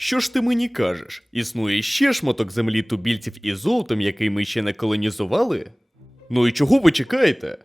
Що ж ти мені кажеш? Існує ще шматок землі тубільців із золотом, який ми ще не колонізували? Ну і чого ви чекаєте?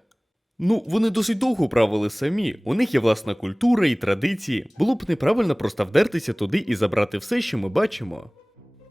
Ну, вони досить довго правили самі, у них є власна культура і традиції. Було б неправильно просто вдертися туди і забрати все, що ми бачимо.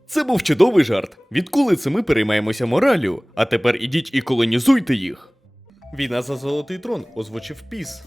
Це був чудовий жарт. Відколи це ми переймаємося моралю, а тепер ідіть і колонізуйте їх. Війна за золотий трон озвучив піс.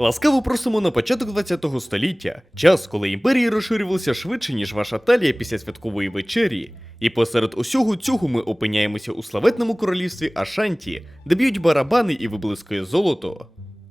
Ласкаво просимо на початок 20 століття, час, коли імперії розширювалися швидше, ніж ваша талія після святкової вечері. І посеред усього цього ми опиняємося у славетному королівстві Ашанті, де б'ють барабани і виблискує золото.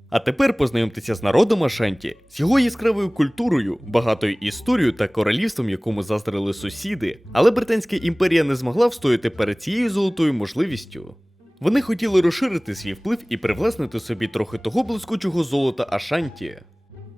А тепер познайомтеся з народом Ашанті, з його яскравою культурою, багатою історією та королівством, якому заздрили сусіди, але Британська імперія не змогла встояти перед цією золотою можливістю. Вони хотіли розширити свій вплив і привласнити собі трохи того блискучого золота Ашанті.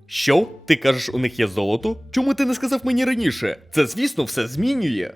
Що? Ти кажеш, у них є золото? Чому ти не сказав мені раніше? Це, звісно, все змінює.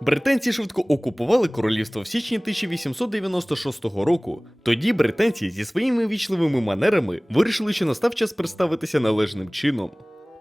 Британці швидко окупували королівство в січні 1896 року. Тоді британці зі своїми вічливими манерами вирішили, що настав час представитися належним чином.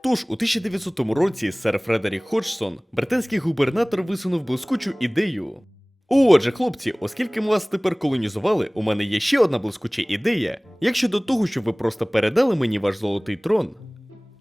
Тож у 1900 році сер Фредерік Ходжсон, британський губернатор, висунув блискучу ідею. Отже, хлопці, оскільки ми вас тепер колонізували, у мене є ще одна блискуча ідея. Як щодо того, щоб ви просто передали мені ваш золотий трон.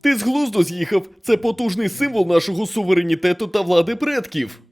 Ти з глузду з'їхав, це потужний символ нашого суверенітету та влади предків.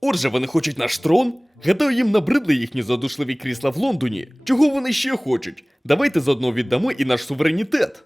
Отже, вони хочуть наш трон? Гадаю, їм набридли їхні задушливі крісла в Лондоні. Чого вони ще хочуть? Давайте заодно віддамо і наш суверенітет.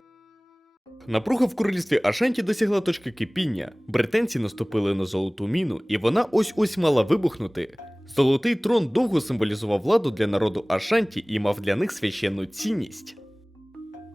Напруга в королівстві Ашанті досягла точки кипіння. Британці наступили на золоту міну, і вона ось-ось мала вибухнути. Золотий трон довго символізував владу для народу Ашанті і мав для них священну цінність.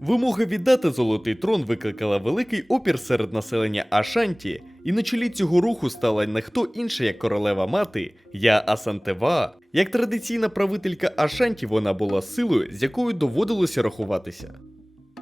Вимога віддати золотий трон викликала великий опір серед населення Ашанті, і на чолі цього руху стала не хто інша, як королева мати Я Асантева. Як традиційна правителька Ашанті, вона була силою, з якою доводилося рахуватися.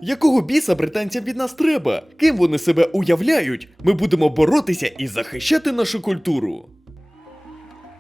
Якого біса британцям від нас треба? Ким вони себе уявляють? Ми будемо боротися і захищати нашу культуру.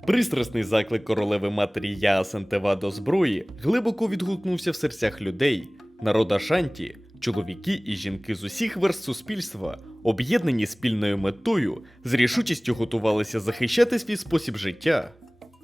Пристрасний заклик королеви матері Яасантева до зброї глибоко відгукнувся в серцях людей, народа Шанті, чоловіки і жінки з усіх верст суспільства, об'єднані спільною метою, з рішучістю готувалися захищати свій спосіб життя.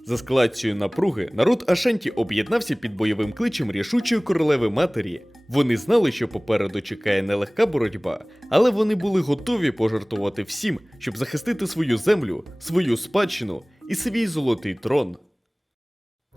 За ескалацією напруги народ Ашанті об'єднався під бойовим кличем рішучої королеви матері. Вони знали, що попереду чекає нелегка боротьба, але вони були готові пожертвувати всім, щоб захистити свою землю, свою спадщину і свій золотий трон.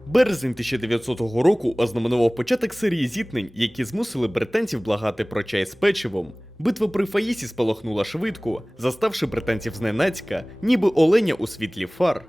Березень 1900 року ознаменував початок серії зіткнень, які змусили британців благати про чай з печивом. Битва при Фаїсі спалахнула швидко, заставши британців зненацька, ніби оленя у світлі фар.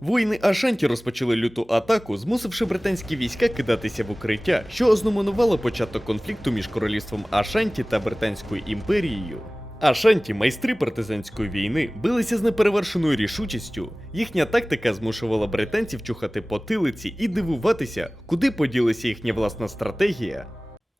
Воїни Ашанті розпочали люту атаку, змусивши британські війська кидатися в укриття, що ознаменувало початок конфлікту між королівством Ашанті та Британською імперією. Ашанті, майстри партизанської війни, билися з неперевершеною рішучістю. Їхня тактика змушувала британців чухати потилиці і дивуватися, куди поділася їхня власна стратегія.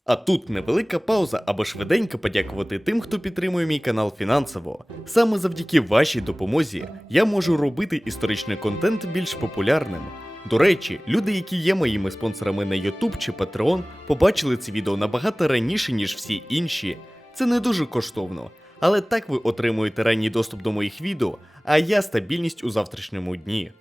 А тут невелика пауза, аби швиденько подякувати тим, хто підтримує мій канал фінансово. Саме завдяки вашій допомозі я можу робити історичний контент більш популярним. До речі, люди, які є моїми спонсорами на YouTube чи Patreon, побачили це відео набагато раніше, ніж всі інші. Це не дуже коштовно, але так ви отримуєте ранній доступ до моїх відео, а я стабільність у завтрашньому дні.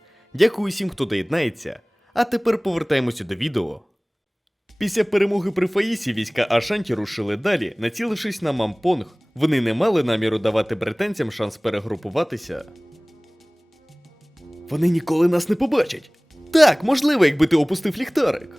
Дякую всім, хто доєднається. А тепер повертаємося до відео. Після перемоги при Фаїсі війська Ашанті рушили далі, націлившись на Мампонг. Вони не мали наміру давати британцям шанс перегрупуватися. Вони ніколи нас не побачать. Так, можливо, якби ти опустив ліхтарик.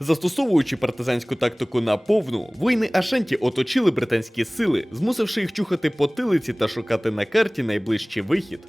Застосовуючи партизанську тактику на повну, воїни Ашанті оточили британські сили, змусивши їх чухати потилиці та шукати на карті найближчий вихід.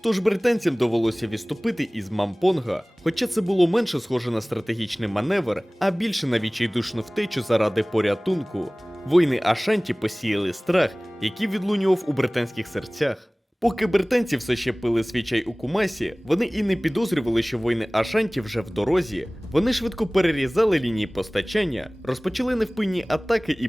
Тож британцям довелося відступити із Мампонга, хоча це було менше схоже на стратегічний маневр, а більше на відчайдушну втечу заради порятунку. Воїни Ашанті посіяли страх, який відлунював у британських серцях. Поки британці все ще пили свій чай у Кумасі, вони і не підозрювали, що воїни Ашанті вже в дорозі. Вони швидко перерізали лінії постачання, розпочали невпинні атаки і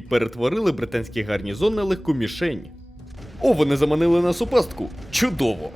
перетворили британський гарнізон на легку мішень. О, вони заманили нас у пастку! Чудово!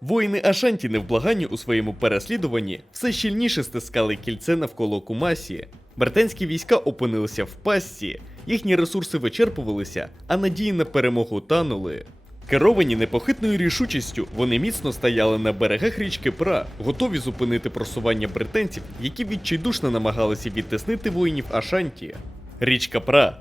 Воїни Ашанті невблаганні у своєму переслідуванні все щільніше стискали кільце навколо Кумасі. Британські війська опинилися в пастці, їхні ресурси вичерпувалися, а надії на перемогу танули. Керовані непохитною рішучістю, вони міцно стояли на берегах річки Пра, готові зупинити просування британців, які відчайдушно намагалися відтиснити воїнів Ашанті. Річка Пра,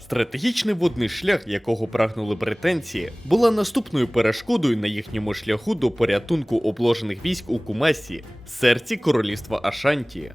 стратегічний водний шлях, якого прагнули британці, була наступною перешкодою на їхньому шляху до порятунку обложених військ у Кумасі, серці королівства Ашанті.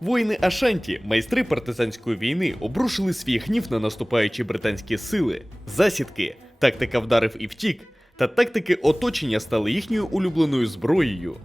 Воїни Ашанті, майстри партизанської війни, обрушили свій гнів на наступаючі британські сили, засідки, тактика вдарив і втік, та тактики оточення стали їхньою улюбленою зброєю.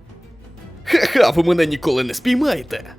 Ха-ха, ви мене ніколи не спіймаєте!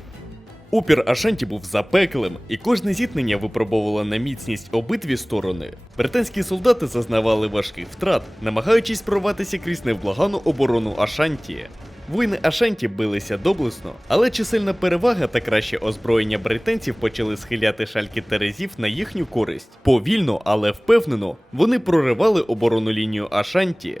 Опір Ашанті був запеклим, і кожне зіткнення випробовувало на міцність обидві сторони. Британські солдати зазнавали важких втрат, намагаючись прорватися крізь невблагану оборону Ашанті. Воїни Ашанті билися доблесно, але чисельна перевага та краще озброєння британців почали схиляти шальки терезів на їхню користь. Повільно, але впевнено, вони проривали оборонну лінію Ашанті.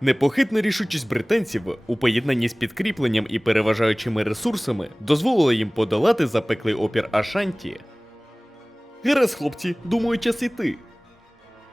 Непохитна рішучість британців у поєднанні з підкріпленням і переважаючими ресурсами дозволила їм подолати запеклий опір Ашанті. Гаразд, хлопці, думаю, час іти.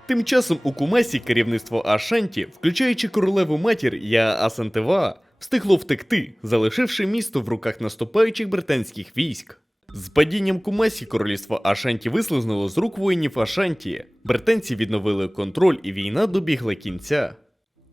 Тим часом у Кумасі керівництво Ашанті, включаючи королеву матір Я Асантева, встигло втекти, залишивши місто в руках наступаючих британських військ. З падінням Кумасі королівство Ашанті вислизнуло з рук воїнів Ашанті. Британці відновили контроль і війна добігла кінця.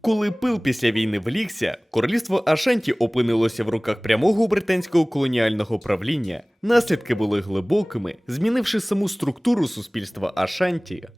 Коли пил після війни влігся, королівство Ашанті опинилося в руках прямого британського колоніального правління. Наслідки були глибокими, змінивши саму структуру суспільства Ашанті.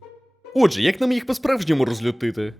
Отже, як нам їх по-справжньому розлютити?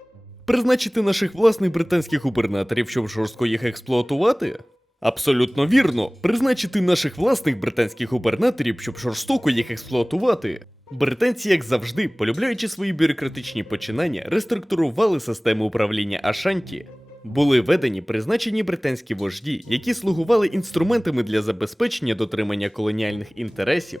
Призначити наших власних британських губернаторів, щоб жорстко їх експлуатувати? Абсолютно вірно, призначити наших власних британських губернаторів, щоб жорстоко їх експлуатувати. Британці, як завжди, полюбляючи свої бюрократичні починання, реструктурували систему управління Ашанті. Були введені призначені британські вожді, які слугували інструментами для забезпечення дотримання колоніальних інтересів.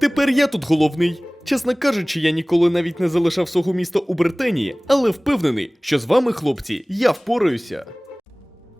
Тепер я тут головний. Чесно кажучи, я ніколи навіть не залишав свого міста у Британії, але впевнений, що з вами, хлопці, я впораюся.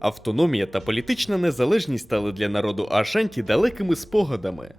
Автономія та політична незалежність стали для народу Ашанті далекими спогадами.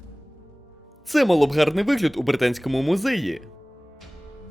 Це мало б гарний вигляд у британському музеї.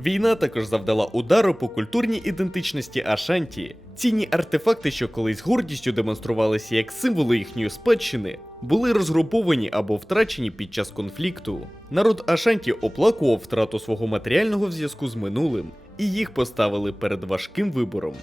Війна також завдала удару по культурній ідентичності Ашанті. Цінні артефакти, що колись гордістю демонструвалися як символи їхньої спадщини, були розгруповані або втрачені під час конфлікту. Народ Ашанті оплакував втрату свого матеріального зв'язку з минулим, і їх поставили перед важким вибором.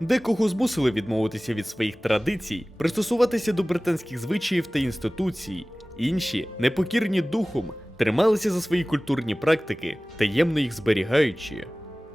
Декого змусили відмовитися від своїх традицій, пристосуватися до британських звичаїв та інституцій, інші, непокірні духом, трималися за свої культурні практики, таємно їх зберігаючи.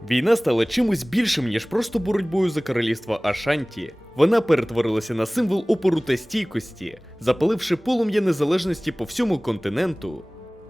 Війна стала чимось більшим, ніж просто боротьбою за королівство Ашанті. Вона перетворилася на символ опору та стійкості, запаливши полум'я незалежності по всьому континенту.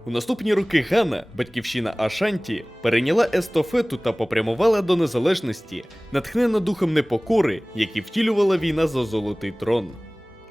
У наступні роки Гана, батьківщина Ашанті, перейняла естафету та попрямувала до незалежності, натхнена духом непокори, який втілювала війна за золотий трон.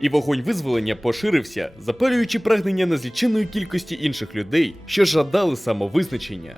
І вогонь визволення поширився, запалюючи прагнення незліченної кількості інших людей, що жадали самовизначення.